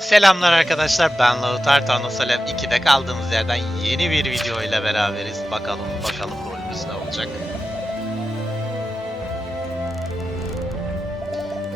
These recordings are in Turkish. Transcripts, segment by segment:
Selamlar arkadaşlar ben Lautar Tanosalem 2'de kaldığımız yerden yeni bir video ile beraberiz. Bakalım bakalım rolümüz ne olacak.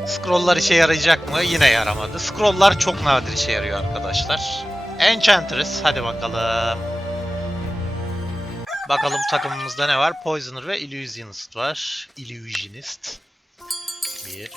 Scrolllar işe yarayacak mı? Yine yaramadı. Scrolllar çok nadir işe yarıyor arkadaşlar. Enchantress hadi bakalım. Bakalım takımımızda ne var? Poisoner ve Illusionist var. Illusionist. 1, 2,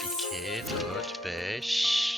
4, 5,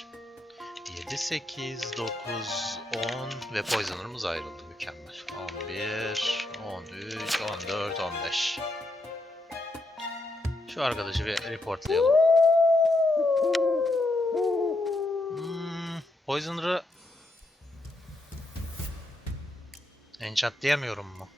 7, 8, 9, 10 ve Poisoner'ımız ayrıldı. Mükemmel. 11, 13, 14, 15. Şu arkadaşı bir reportlayalım. Hmm, Poisoner'ı enchantlayamıyorum mu?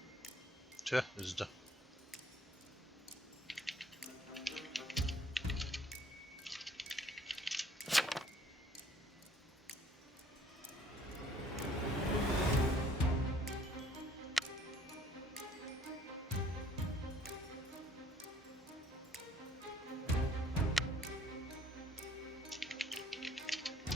Tüh üzdü.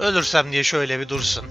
Ölürsem diye şöyle bir dursun.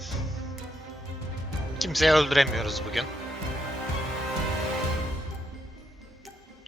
Kimseyi öldüremiyoruz bugün.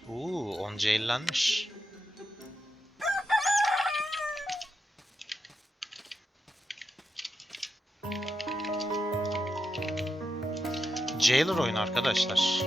Uuu, 10 jaillenmiş. Jailer oyunu arkadaşlar.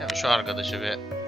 Yani şu arkadaşı bir...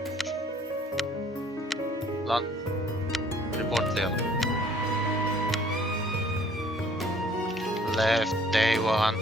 Reportlayalım. Left day one.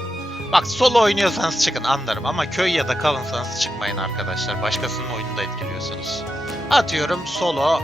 Bak solo oynuyorsanız çıkın anlarım ama köy ya da kalınsanız çıkmayın arkadaşlar. Başkasının oyununu da etkiliyorsunuz. Atıyorum solo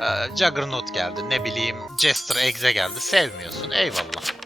e, Juggernaut geldi ne bileyim Jester Exe geldi sevmiyorsun eyvallah.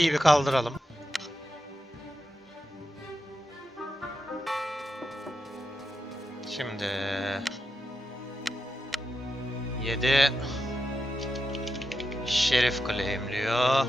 İkiyi bir kaldıralım. Şimdi 7 Şerif claimliyor.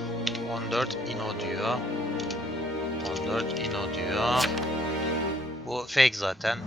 14 Ino diyor. 14 Ino diyor. Bu fake zaten.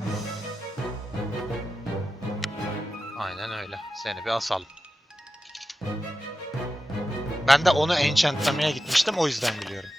Aynen öyle. Seni bir asalım. Ben de onu enchantlamaya gitmiştim o yüzden biliyorum.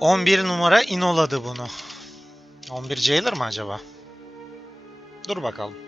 On bir numara inoladı bunu. 11 Jailer mı acaba? Dur bakalım.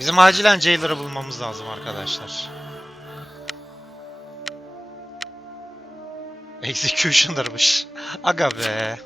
Bizim acilen Jailer'ı bulmamız lazım arkadaşlar. Executioner'mış. Aga be.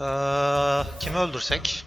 Eee, kimi öldürsek?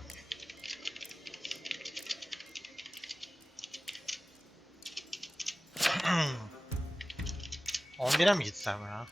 On bire mi gitsem ya?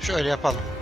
Şöyle yapalım.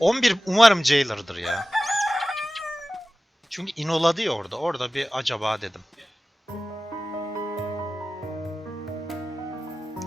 On bir umarım Jailer'dır ya. Çünkü inoladı ya orada. Orada bir acaba dedim.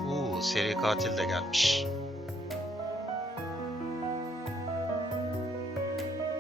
Uuu seri katil de gelmiş.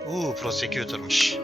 Uuu prosecutor'mış.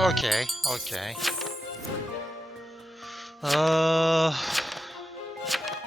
Okey, okey. Ah,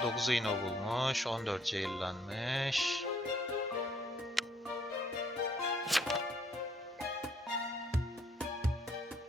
9'u yine bulmuş, 14 zehirlenmiş.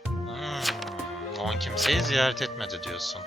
Hmm, 10 kimseyi ziyaret etmedi diyorsun.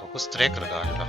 9 tracker galiba.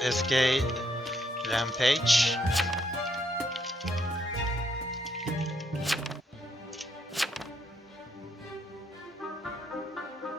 SK Rampage?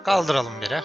Kaldıralım biri.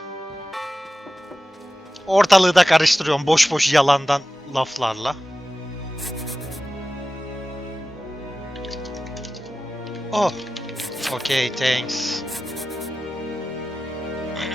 Ortalığı da karıştırıyorum boş boş yalandan laflarla. Oh. Okay, thanks.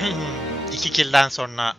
İki kill'den sonra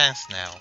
sense now.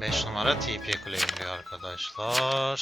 Beş numara TP claimliyor arkadaşlar.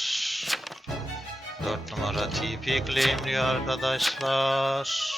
Dört numara TP claimliyor arkadaşlar.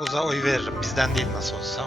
Dokuza oy veririm. Bizden değil nasıl olsa.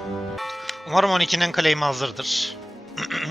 Umarım 12'nin claim'i hazırdır.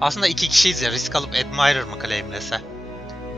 Aslında iki kişiyiz ya. Risk alıp Admirer mı claimlese?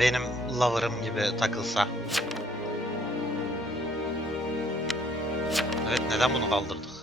Benim lover'ım gibi takılsa. Evet neden bunu kaldırdık?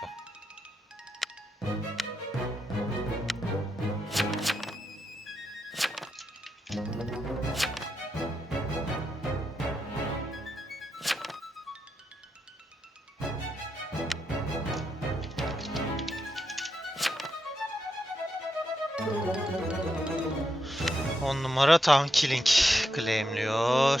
On numara Town Killing claimliyor.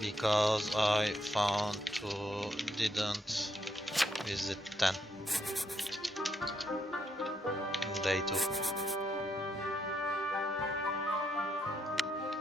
Because I found to didn't visit them. They took.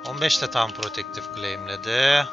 15 de tam protective claimledi.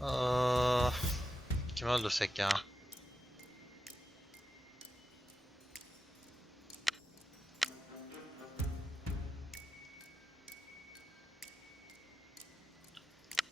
Aa, kimi öldürsek ya?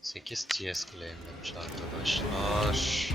Sekiz TS claimlemiş arkadaşlar.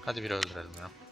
Hadi bir öldürelim ya.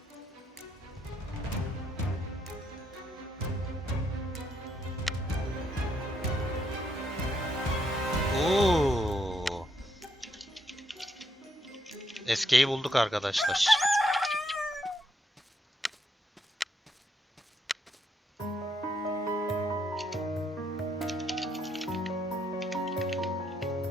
Eskeyi bulduk arkadaşlar.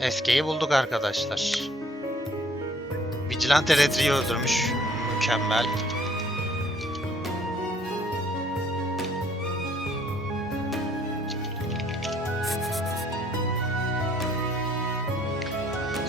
Eskeyi bulduk arkadaşlar. Vigilante Retri'yi öldürmüş. Mükemmel.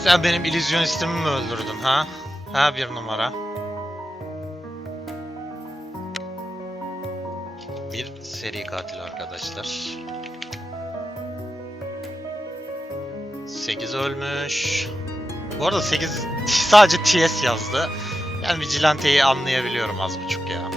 Sen benim illüzyonistimi mi öldürdün ha? Ha bir numara. Bir seri katil arkadaşlar. 8 ölmüş. Bu arada 8 sadece TS yazdı. Yani Vigilante'yi anlayabiliyorum az buçuk ya.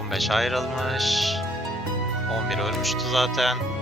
15 ayrılmış. 11 ölmüştü zaten.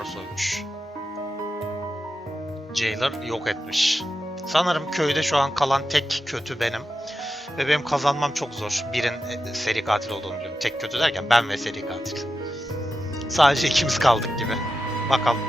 Ars ölmüş. Jailer yok etmiş. Sanırım köyde şu an kalan tek kötü benim. Ve benim kazanmam çok zor. Birin e, seri katil olduğunu biliyorum. Tek kötü derken ben ve seri katil. Sadece ikimiz kaldık gibi. Bakalım.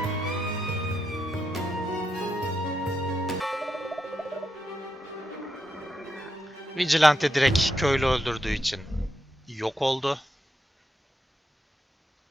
Vigilante direkt köylü öldürdüğü için yok oldu.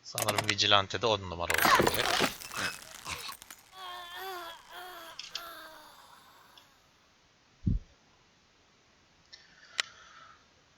Sanırım Vigilante de 10 numara olsun gerek.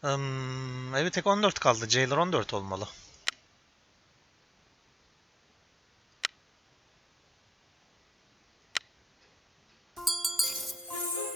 Hmm, evet tek 14 kaldı. Jailer 14 olmalı.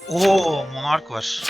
Oo, Monark var.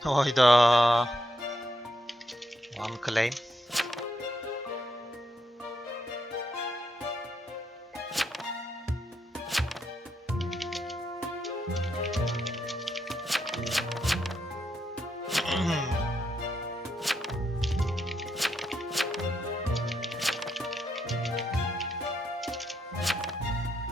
Hayda. One claim.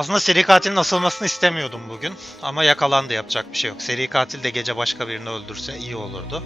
Aslında seri katilin asılmasını istemiyordum bugün. Ama yakalandı yapacak bir şey yok. Seri katil de gece başka birini öldürse iyi olurdu.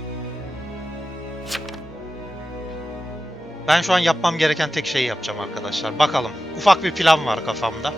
Ben şu an yapmam gereken tek şeyi yapacağım arkadaşlar. Bakalım. Ufak bir plan var kafamda.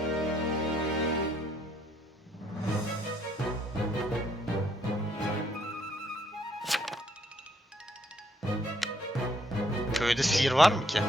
Köyde sihir var mı ki?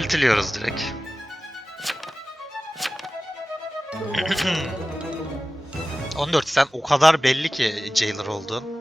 Giltiliyoruz direkt. ...14 sen o kadar belli ki Jailer oldun.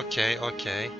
Okey, okey.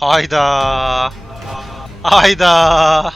Hayda. Hayda.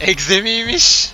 Egzemiymiş.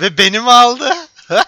Ve benim aldı.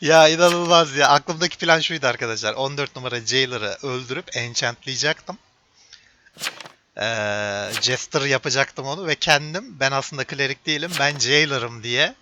ya inanılmaz ya. Aklımdaki plan şuydu arkadaşlar. 14 numara Jailer'ı öldürüp enchantlayacaktım. Ee, Jester yapacaktım onu ve kendim ben aslında klerik değilim ben Jailer'ım diye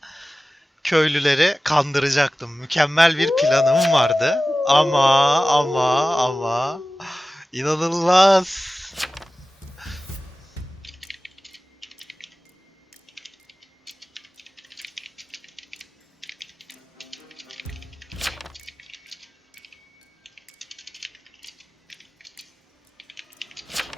köylüleri kandıracaktım. Mükemmel bir planım vardı. Ama ama ama inanılmaz.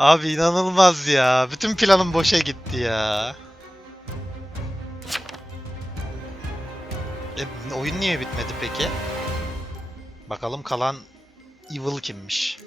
Abi inanılmaz ya. Bütün planım boşa gitti ya. E, oyun niye bitmedi peki? Bakalım kalan Evil kimmiş?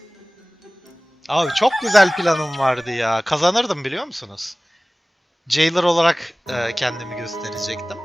Abi çok güzel planım vardı ya. Kazanırdım biliyor musunuz? Jailer olarak e, kendimi gösterecektim.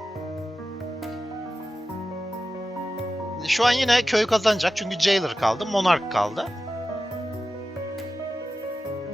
Şu an yine köy kazanacak çünkü Jailer kaldı, Monarch kaldı.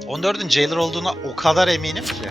14'ün Jailer olduğuna o kadar eminim ki.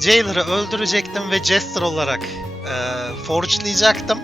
Jailer'ı öldürecektim ve Jester olarak e, forgelayacaktım.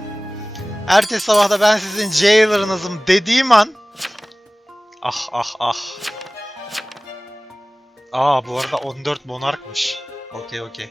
Ertesi sabah da ben sizin Jailer'ınızım dediğim an Ah ah ah. Aa bu arada 14 monarkmış. Okey okey.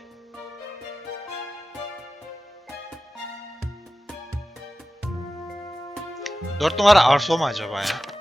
Dört numara Arso mu acaba ya?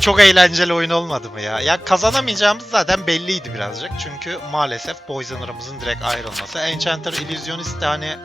Çok eğlenceli oyun olmadı mı ya? Ya kazanamayacağımız zaten belliydi birazcık. Çünkü maalesef Poisoner'ımızın direkt ayrılması. Enchanter Illusionist de hani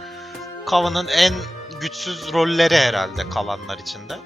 Kavan'ın en güçsüz rolleri herhalde kalanlar içinde.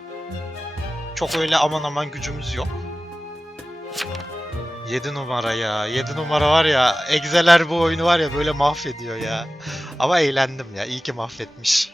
Çok öyle aman aman gücümüz yok. 7 numara ya. 7 numara var ya. Egzeler bu oyunu var ya böyle mahvediyor ya. Ama eğlendim ya. İyi ki mahvetmiş.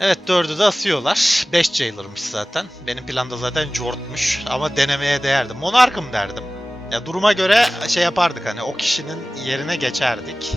Evet 4'ü de asıyorlar. 5 Jailer'mış zaten. Benim planda zaten Jort'muş ama denemeye değerdi. Monark'ım derdim. Ya duruma göre şey yapardık hani o kişinin yerine geçerdik.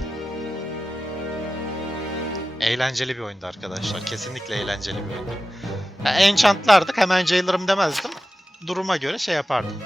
Eğlenceli bir oyundu arkadaşlar. Kesinlikle eğlenceli bir oyundu. Ya enchantlardık hemen Jailer'ım demezdim. Duruma göre şey yapardım.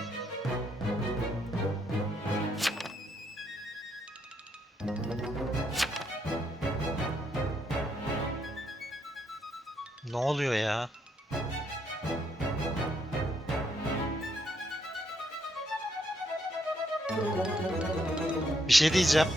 Bir şey diyeceğim.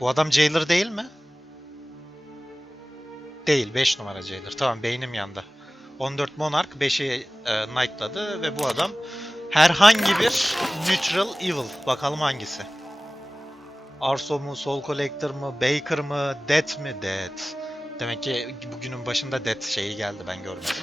Bu adam Jailer değil mi? Değil. 5 numara Jailer. Tamam beynim yandı. 14 Monarch 5'i e, Knight'ladı ve bu adam herhangi bir Neutral Evil. Bakalım hangisi? Arso mu, Soul Collector mı, Baker mı, Death mi? Death. Demek ki bugünün başında Death şeyi geldi ben görmedim.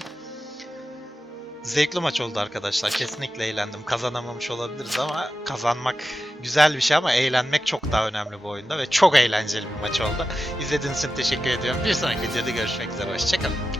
Zevkli maç oldu arkadaşlar. Kesinlikle eğlendim. Kazanamamış olabiliriz ama kazanmak güzel bir şey ama eğlenmek çok daha önemli bu oyunda ve çok eğlenceli bir maç oldu. İzlediğiniz için teşekkür ediyorum. Bir sonraki videoda görüşmek üzere. Hoşçakalın.